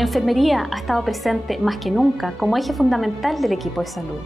Enfermería ha estado presente más que nunca como eje fundamental del equipo de salud.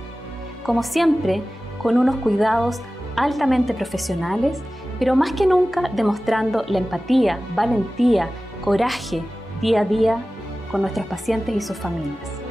Como siempre, con unos cuidados altamente profesionales, pero más que nunca demostrando la empatía, valentía, coraje día a día con nuestros pacientes y sus familias.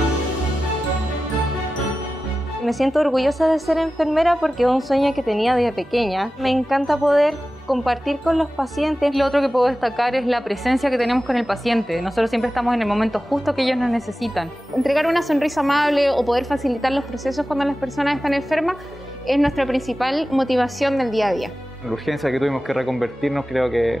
Me siento orgullosa de ser enfermera porque es un sueño que tenía desde pequeña. Me encanta poder compartir con los pacientes. Lo otro que puedo destacar es la presencia que tenemos con el paciente. Nosotros siempre estamos en el momento justo que ellos nos necesitan. Entregar una sonrisa amable o poder facilitar los procesos cuando las personas están enfermas es nuestra principal motivación del día a día. La urgencia que tuvimos que reconvertirnos creo que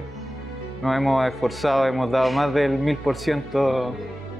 nos hemos esforzado, hemos dado más del mil por ciento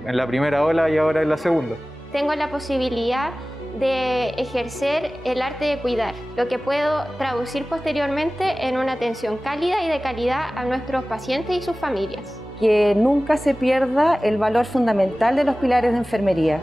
en la primera ola y ahora en la segunda. Tengo la posibilidad de ejercer el arte de cuidar, lo que puedo traducir posteriormente en una atención cálida y de calidad a nuestros pacientes y sus familias. Que nunca se pierda el valor fundamental de los pilares de enfermería,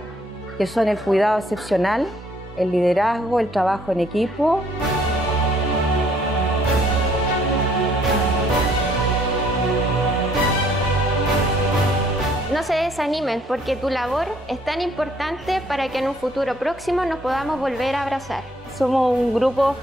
que son el cuidado excepcional, el liderazgo, el trabajo en equipo. No se desanimen porque tu labor es tan importante para que en un futuro próximo nos podamos volver a abrazar. Somos un grupo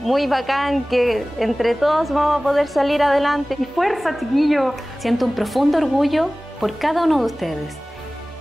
muy bacán que entre todos vamos a poder salir adelante. Y fuerza, chiquillo. Siento un profundo orgullo por cada uno de ustedes.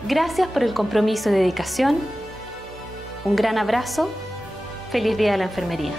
Gracias por el compromiso y dedicación. Un gran abrazo. Feliz Día de la Enfermería.